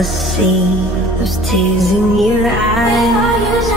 I see those tears in your eyes.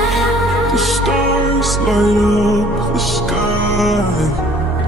The stars light up the sky.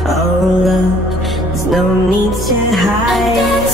Oh, love, there's no need to hide.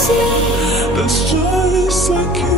That's just like you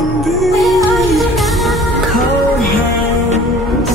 and me. Cold hands,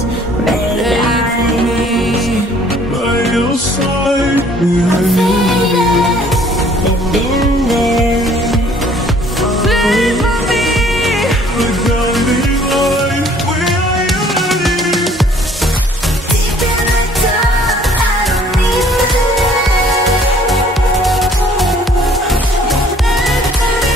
red eyes. By your side, behind me.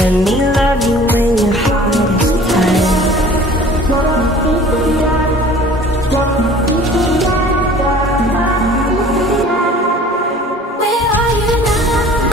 Let me love you when your heart is tired.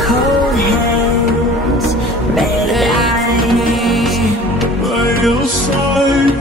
Cold hands, red eyes. By your side,